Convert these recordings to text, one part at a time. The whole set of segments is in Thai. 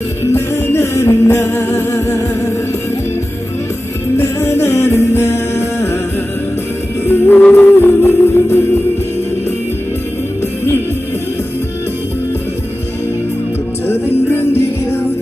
ท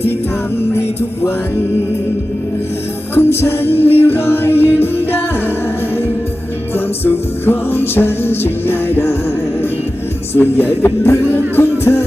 ี่ทำให้ทุกวัน ของฉันมีรอยยิ้มได้ ความสุขของฉันจึงง่ายได้ ส่วนใหญ่เป็นเรื่องของเธอ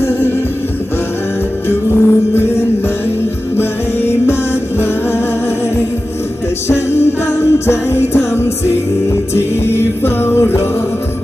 ใจทำสิ่งที่เฝ้ารอ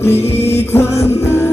มีความหมา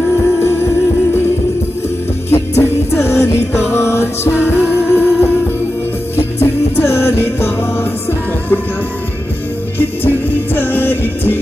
ยคิดถึงเธอในตอนเช้าคิดถึงเธอในตอนสายขอบคุณครับ คิดถึงเธออีกที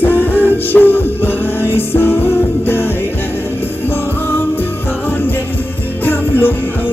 สักช่วงบ่ายสองได้แอบมองถึงตอนเย็นคำลงเอา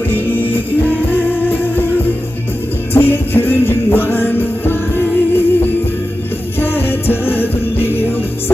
ธอคนเดียวแส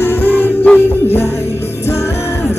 นยิ่งใหญ่เธอ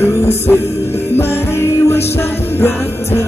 รู้สึกไหมว่าฉันรักเธอ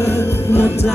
หมดใจ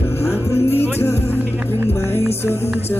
ถ้าหากวันนี้เธอยังไม่สนใจ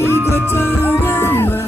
นี้ก็จะเริ่มใหม่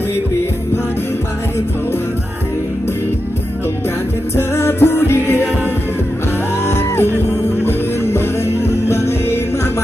ไม่เปลี่ยนพันไปเพราะอะไรต้องการแค่เธอ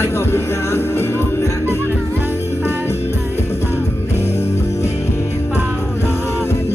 ากมายขอบคุณครับนะ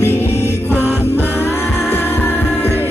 มีความหมาย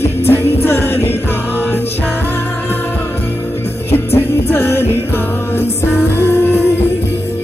คิดถึงเธอในตอนเช้า คิดถึงเธอในตอนสาย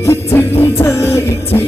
คิดถึงเธออีกที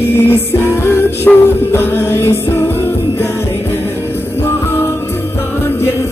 สักช่วงบ่ายสองได้แอบมองตอนเย็น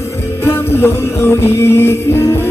คำลงเอาอีกแล้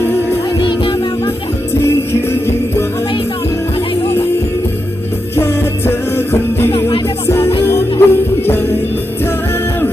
ยิ่งใหญ่เธอ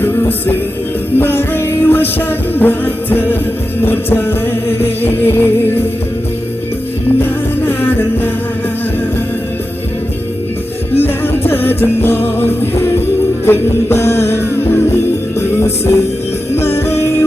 รู้สึกไหมว่าฉันรักเธอหมดใจนานานานาแล้วเธอจะมองเห็นกันบ้างรู้สึกไหม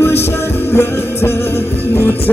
ว่าฉันรักเธอหมดใจ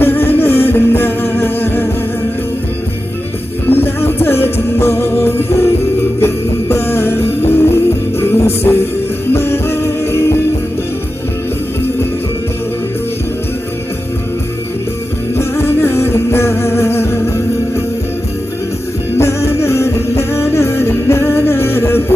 นานานานาแล้วเธอ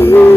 Ooh.